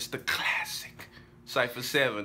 It's the Klassic Cypher 7.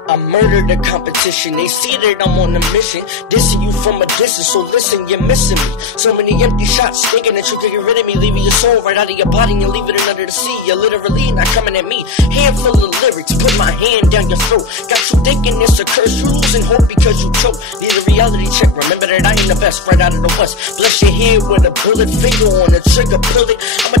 I murdered the competition. They see that I'm on a mission. Dissing you from a distance, so listen, you're missing me. So many empty shots, thinking that you can get rid of me, leaving your soul right out of your body and leaving it under the sea. You're literally not coming at me. Handful of lyrics, put my hand down your throat. Got you thinking it's a curse, You're losing hope because you choke. Need a reality check. Remember that I ain't the best, right out of the west. Bless your head with a bullet finger on the trigger, pull it. I'm a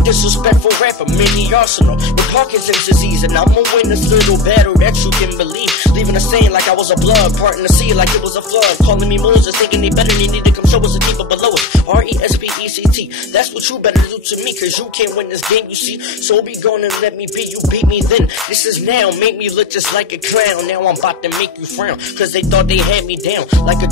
disrespectful rapper, mini arsenal with Parkinson's disease, and I'ma win this little battle that you can believe. Leaving a stain like I was a blood, parting the sea like it was a flood. Calling me Moses, thinking they better, they need to come show us a keeper below us. R E S P E C T. That's what you better do to me, cause you can't win this game, you see. So be gone and let me be. You beat me then. This is now, make me look just like a clown. Now I'm about to make you frown, cause they thought they had me down. Like a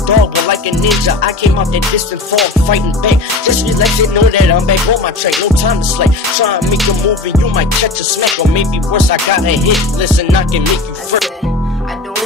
dog, but like a ninja. I came out that distant fog, fighting back. Just relax and know that I'm back on my track. No time to slack. Try and make a move and you might catch a smack, or maybe worse, I got a hit. Listen, I can make you fret.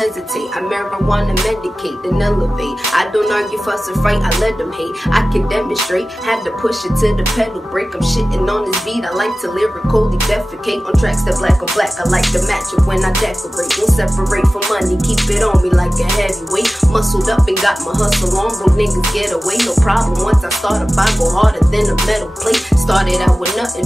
Hesitate. I marijuana medicate, then elevate. I don't argue, fuss, and fight. I let them hate. I can demonstrate. Had to push it to the pedal break. I'm shitting on this beat. I like to lyrically defecate on tracks that black on black. I like to match it when I decorate. Don't separate for money. Keep it on me like a heavyweight. Muscled up and got my hustle on. Broke niggas get away. No problem. Once I start up, I go harder than a metal plate. Started out with nothing,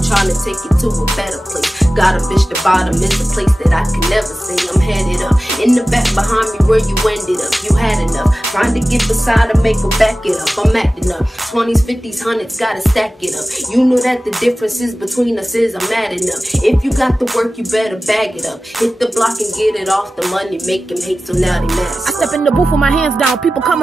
trying to take it to a better place. Got a bitch, the bottom is a place that I can never see. I'm headed up. In the back behind me where you ended up. You had enough. Trying to get beside and make them back it up. I'm acting up. 20s, 50s, 100s, gotta stack it up. You know that the differences between us is I'm mad enough. If you got the work, you better bag it up. Hit the block and get it off the money. Make them hate, so now they mad. I step in the booth with my hands down. People come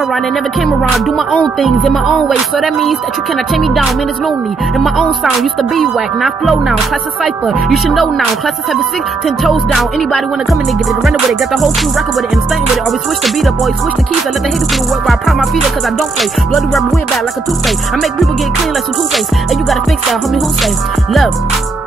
around, they never came around. Do my own things in my own way. So that means that you cannot take me down. Man, it's lonely. And my own sound used to be whack. Now I flow now. Klassic Cypher. You should know now. Have a six, ten toes down. Anybody wanna come and they get it, run with it. Got the whole crew record with it and stunting with it. Always switch the beat up, boy. Switch the keys. I let the haters do the work while I prime my feet up cause I don't play. Bloody rubber weird bad like a toothpaste. I make people get clean like some toothpaste. And you gotta fix that, homie. Who say? Love.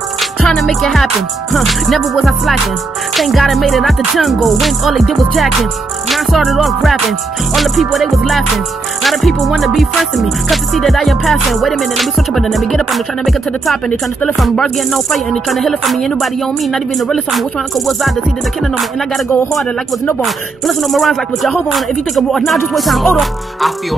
Trying to make it happen. Huh. Never was I slacking. Thank God I made it out the jungle. When all they did was jacking. Now I started off rapping. All the people they was laughing. A lot of people wanna be friends with me. Cause to see that I am passing. Wait a minute, let me switch up and then let me get up. I'm trying to make it to the top and they trying to steal it from me. Bars getting no fire and they trying to heal it from me. Anybody on me, not even the realest on me. Which my uncle was I to see that they killing on me. And I gotta go harder like with no bone. Listen to my rhymes like with Jehovah on it. If you think I'm raw, now just wait time. Hold on. I feel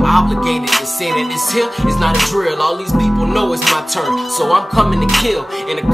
obligated to say that this here is not a drill. All these people know it's my turn. So I'm coming to kill. And the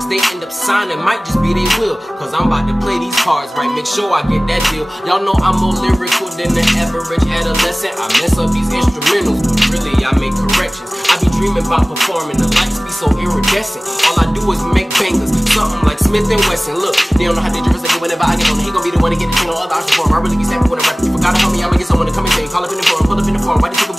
contracts they end up signing might just be they will. Cause I'm about to play these cards right. Make sure I get that deal. Y'all know I'm more lyrical than the average adolescent. I mess up these instrumentals, but really I make corrections. I be dreaming about performing. The lights be so iridescent. All I do is make bangers. Something like Smith and Wesson. Look, they don't know how dangerous I get whenever I get on. He gon' be the one to get the tune on other options for him. I really be savvy when I rap. You forgot to help me. I'ma get someone to come and say, call up in the forum, pull up in the forum. Why these people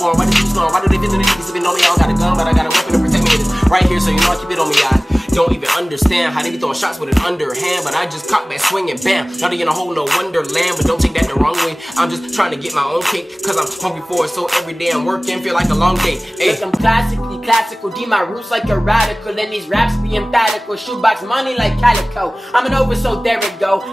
born? Why these people snoring? Why do they feel the niggas even know me? I don't got a gun, but I got a weapon to protect me this. Right here, so you know I keep it on me. I don't even understand how they be throwing shots with an underhand, but I just cock back, swinging, bam. Now they in a whole no wonderland, but don't take that the wrong way. I'm just trying to get my own cake, cause I'm hungry for it. So every day I'm working, feel like a long day. Hey. Look, I'm classically classical, D my roots like a radical, and these raps be emphatical. Shoebox money like calico. I'm an over, so there it go.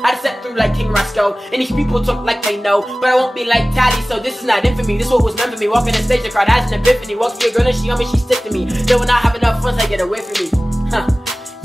I just step through like King Roscoe, and these people talk like they know, but I won't be like Tally. So this is not infamy. This what was meant for me. Walking the stage, the crowd has an epiphany. Walks to a girl and she on me, she stick to me. They will not have enough funds, I get away from me.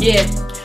Yeah,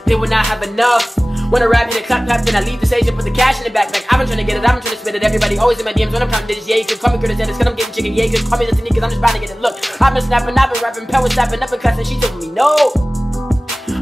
they will not have enough. When I rap, hit a clap, clap, then I leave the stage and put the cash in the backpack. I've been trying to get it, I've been trying to spit it. Everybody always in my DMs when I'm counting digits. Yeah, you can call me Curtis Ennis, cause I'm getting chicken. Yeah, you can call me Destiny, cause I'm just about to get it. Look, I've been snapping, I've been rapping, power snapping, uppercuts, and she told me no.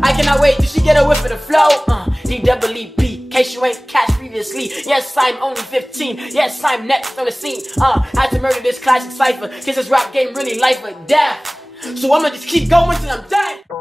I cannot wait till she get a whiff of the flow. Uh, D-double-E-P, case you ain't catch previously. Yes, I'm only 15. Yes, I'm next on the scene. Uh, I had to murder this Klassic Cypher, cause this rap game really life or death. So I'ma just keep going till I'm dead.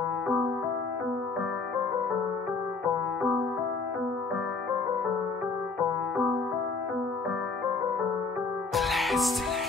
Klassic.